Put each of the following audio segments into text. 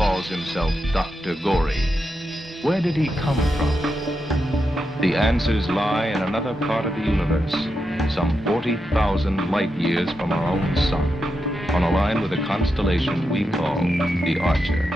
calls himself Dr. Gori. Where did he come from? The answers lie in another part of the universe, some 40,000 light years from our own sun, on a line with a constellation we call the Archer.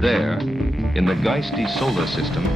There, in the Geisty solar system,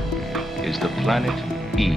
is the planet E,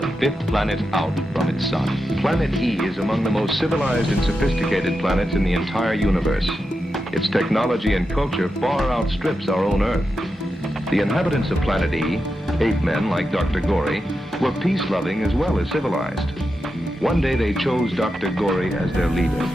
the fifth planet out from its sun. Planet E is among the most civilized and sophisticated planets in the entire universe. Its technology and culture far outstrips our own Earth. The inhabitants of Planet E Ape men like Dr. Gori were peace-loving as well as civilized. One day they chose Dr. Gori as their leader.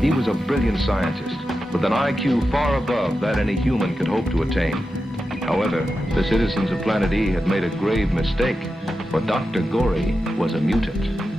He was a brilliant scientist with an IQ far above that any human could hope to attain. However, the citizens of Planet E had made a grave mistake, for Dr. Gori was a mutant.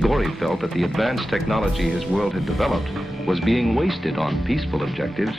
Gori felt that the advanced technology his world had developed was being wasted on peaceful objectives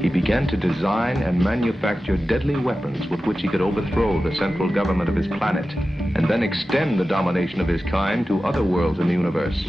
he began to design and manufacture deadly weapons with which he could overthrow the central government of his planet and then extend the domination of his kind to other worlds in the universe.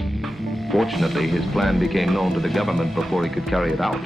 Fortunately, his plan became known to the government before he could carry it out.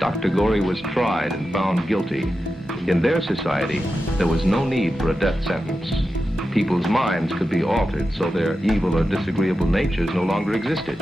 Dr. Gori was tried and found guilty. In their society, there was no need for a death sentence. People's minds could be altered so their evil or disagreeable natures no longer existed.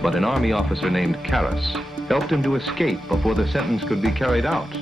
But an army officer named Karras helped him to escape before the sentence could be carried out.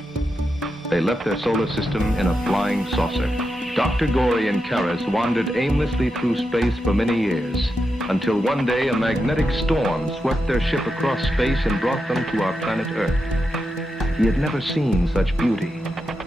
They left their solar system in a flying saucer. Dr. Gori and Karras wandered aimlessly through space for many years, until one day a magnetic storm swept their ship across space and brought them to our planet Earth. He had never seen such beauty.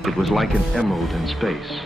It was like an emerald in space.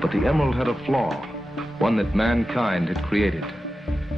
But the emerald had a flaw, one that mankind had created.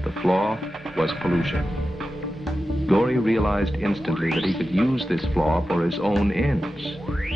The flaw was pollution. Gori realized instantly that he could use this flaw for his own ends.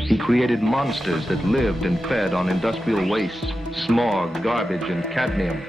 He created monsters that lived and fed on industrial waste, smog, garbage, and cadmium.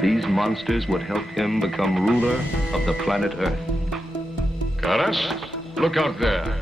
These monsters would help him become ruler of the planet Earth. Karras, look out there.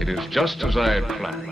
It is just as I had planned.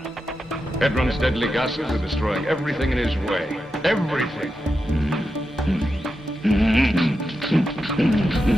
Hedron's deadly gases are destroying everything in his way. Everything.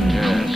yes.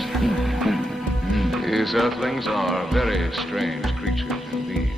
These earthlings are very strange creatures indeed.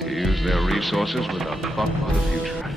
They use their resources without thought for the future.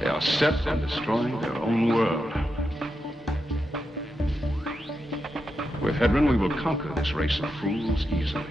They are set on destroying their own world. With Hedron, we will conquer this race of fools easily.